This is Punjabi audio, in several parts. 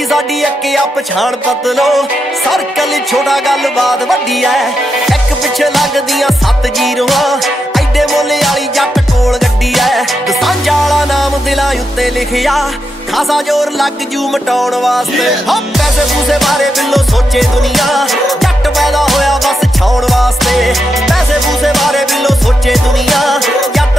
ਬਾਕੀ ਸਾਡੀ ਇੱਕ ਆ ਪਛਾਣ ਪਤਲੋ। ਸਰਕਲ ਛੋਟਾ ਗੱਲਬਾਤ ਵੱਡੀ ਐ। ਇੱਕ ਪਿੱਛੇ ਲੱਗਦੀਆਂ ਸੱਤ ਜੀਰੋਆਂ। ਐਡੇ ਮੁੱਲ ਵਾਲੀ ਜੱਟ ਕੋਲ ਗੱਡੀ ਐ। ਦਸਾਂਝਾ ਵਾਲਾ ਨਾਮ ਦਿਲਾਂ ਉੱਤੇ ਲਿਖਿਆ। ਖਾਸਾ ਜ਼ੋਰ ਲੱਗ ਜੂ ਮਟਾਉਣ ਵਾਸਤੇ। ਹਾਂ, ਪੈਸੇ ਪੂਸੇ ਬਾਰੇ ਬਿੱਲੋ ਸੋਚੇ ਦੁਨੀਆ।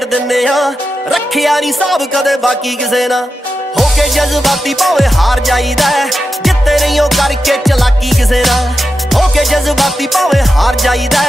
ਨਵੇੜ ਦਿੰਨੇ ਆ ਰੱਖਿਆ ਨਹੀਂ ਸਾਬ ਕਦੇ ਬਾਕੀ ਕਿਸੇ ਨਾ ਹੋ ਕੇ ਜਜ਼ਬਾਤੀ ਭਾਵੇਂ ਹਾਰ ਜਾਈਦਾ। ਜਿੱਤੇ ਨਹੀਂ ਉਹ ਕਰਕੇ ਚਲਾਕੀ ਕਿਸੇ ਨਾ ਹੋ ਕੇ ਜਜ਼ਬਾਤੀ ਭਾਵੇਂ ਹਾਰ ਜਾਈਦਾ।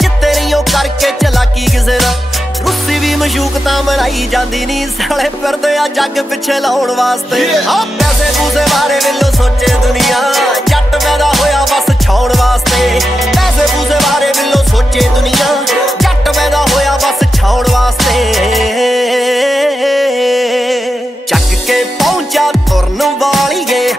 ਜਿੱਤੇ ਨਹੀਂ ਉਹ ਕਰਕੇ ਚਲਾਕੀ ਕਿਸੇ ਨਾ ਰੁੱਸੀ ਵੀ ਮਸ਼ੂਕ ਤਾਂ ਮਨਾਈ ਜਾਂਦੀ ਨਹੀਂ ਸਾਲੇ ਫਿਰਦੇ ਆ ਜੱਗ ਪਿੱਛੇ ਲਾਉਣ ਵਾਸਤੇ। ਆ ਪੈਸੇ ਪੂਸੇ ਬਾਰੇ ਵਿੱਲੋ ਸੋਚੇ ਦੁਨੀਆ। ਜੱਟ ਪੈਦਾ ਹੋਇਆ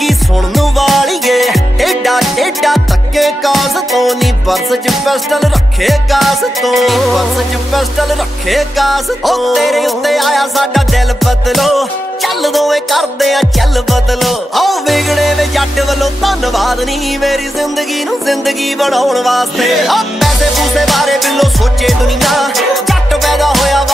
ਤਾਕੀ ਸੁਣਨ ਵਾਲੀਏ? ਏਡਾ ਏਡਾ ਤੱਕੇ ਕਾਸ ਤੋਂ ਨਹੀਂ ਪਰਸ ਚ ਪਿਸਟਲ ਰੱਖੇ ਕਾਸ ਤੋਂ। ਪਰਸ ਚ ਪਿਸਟਲ ਰੱਖੇ ਕਾਸ ਤੋਂ। ਉਹ ਤੇਰੇ ਉੱਤੇ ਆਇਆ ਸਾਡਾ ਦਿਲ ਬਦਲੋ। ਚੱਲ ਦੋਵੇਂ ਕਰਦੇ ਆ, ਚੱਲ ਬਦਲੋ। ਆਓ ਵਿਗੜੇ ਵੇ ਜੱਟ ਵੱਲੋਂ ਧੰਨਵਾਦ ਨਹੀਂ ਮੇਰੀ ਜ਼ਿੰਦਗੀ ਨੂੰ ਜ਼ਿੰਦਗੀ ਬਣਾਉਣ ਵਾਸਤੇ। ਆ ਪੈਸੇ ਪੂਸੇ ਬਾਰੇ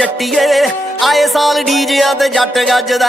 ਜੱਟੀਏ। ਆਏ ਸਾਲ ਡੀਜਿਆਂ ਤੇ ਜੱਟ ਗੱਜਦਾ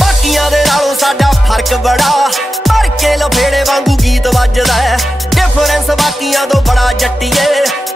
ਬਾਕੀਆਂ ਦੇ ਨਾਲੋਂ ਸਾਡਾ ਫ਼ਰਕ ਬੜਾ। ਭਰ ਕੇ ਲਫੇੜੇ ਵਾਂਗੂ ਗੀਤ ਵੱਜਦਾ ਡਿਫਰੈਂਸ ਬਾਕੀਆਂ ਤੋਂ ਬੜਾ ਜੱਟੀਏ।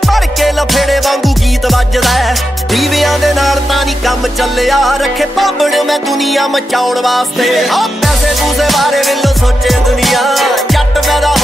ਭਰ ਕੇ ਲਫੇੜੇ ਵਾਂਗੂ ਗੀਤ ਵੱਜਦਾ ਹੈ। ਦੀਵਿਆਂ ਦੇ ਨਾਲ ਤਾਂ ਨਹੀਂ ਕੰਮ ਚੱਲਿਆ। ਰੱਖੇ ਪਾਬੜ ਮੈਂ ਦੁਨੀਆ ਮਚਾਉਣ ਵਾਸਤੇ। ਆ ਪੈਸੇ ਪੂਸੇ ਬਾਰੇ ਵਿੱਲੋ ਸੋਚੇ ਦੁਨੀਆ। ਜੱਟ ਮੈਂ ਦਾ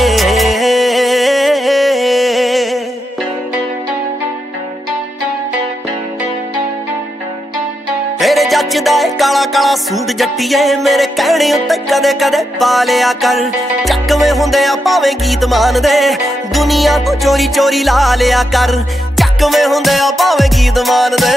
ਛਾਉਣ ਵਾਸਤੇ ਤੇਰੇ ਜੱਜਦਾ ਏ ਕਾਲਾ ਕਾਲਾ ਸੂਟ ਜੱਟੀਏ, ਮੇਰੇ ਕਹਿਣੇ ਉੱਤੇ ਕਦੇ ਕਦੇ ਪਾ ਲਿਆ ਕਰ। ਚੱਕਵੇਂ ਹੁੰਦੇ ਆ ਭਾਵੇਂ ਗੀਤ ਮਾਨਦੇ ਦੁਨੀਆ ਤੋਂ ਚੋਰੀ ਚੋਰੀ ਲਾ ਲਿਆ ਕਰ। ਚੱਕਵੇਂ ਹੁੰਦੇ ਆ ਭਾਵੇਂ ਗੀਤ ਮਾਨਦੇ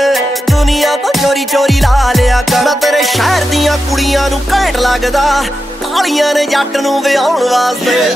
ਦੁਨੀਆ ਤੋਂ ਚੋਰੀ ਚੋਰੀ ਲਾ ਲਿਆ ਕਰ। ਮੈਂ ਤੇਰੇ ਸ਼ਹਿਰ ਦੀਆਂ ਕੁੜੀਆਂ ਨੂੰ ਘੈਂਟ ਲੱਗਦਾ ਕਾਲੀਆਂ ਨੇ ਜੱਟ ਨੂੰ ਵਿਆਹਣ ਵਾਸਤੇ।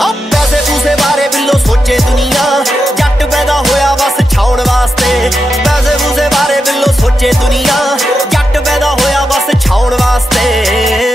ਪੈਸੇ ਪੂਸੇ ਬਾਰੇ ਬਿੱਲੋ ਸੋਚੇ ਦੁਨੀਆ। ਜੱਟ ਪੈਦਾ ਹੋਇਆ ਬਸ ਛਾਉਣ ਵਾਸਤੇ। ਪੈਸੇ ਪੂਸੇ ਬਾਰੇ ਬਿੱਲੋ ਸੋਚੇ ਦੁਨੀਆ। ਜੱਟ ਪੈਦਾ ਹੋਇਆ ਬਸ ਛਾਉਣ ਵਾਸਤੇ।